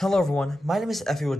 Hello everyone, my name is Effie. We'll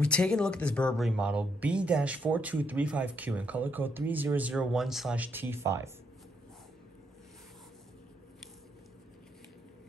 be taking a look at this Burberry model B-4235Q in color code 3001-T5.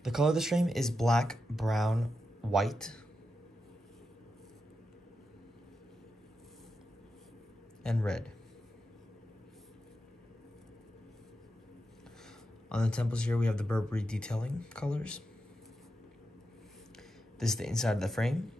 The color of this frame is black, brown, white, and red. On the temples here we have the Burberry detailing colors. This is the inside of the frame.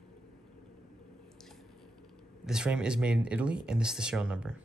This frame is made in Italy, and this is the serial number.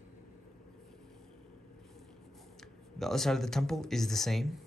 The other side of the temple is the same.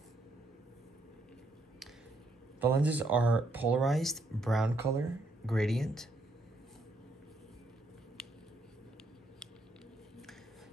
The lenses are polarized, brown color, gradient.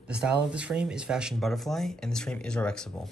The style of this frame is fashion butterfly, and this frame is Rx-able.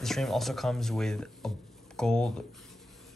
This frame also comes with a gold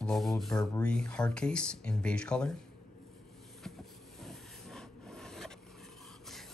logo Burberry hard case in beige color.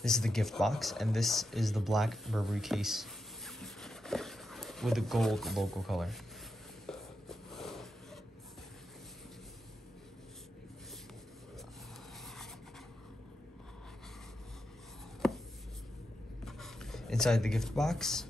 This is the gift box, and this is the black Burberry case with the gold logo color. Inside the gift box,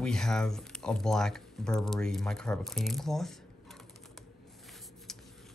we have a black Burberry microfiber cleaning cloth.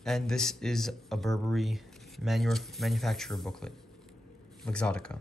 And this is a Burberry manu manufacturer booklet, Luxottica.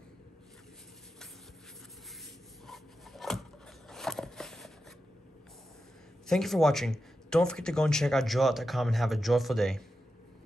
Thank you for watching. Don't forget to go and check out JoyLot.com and have a joyful day.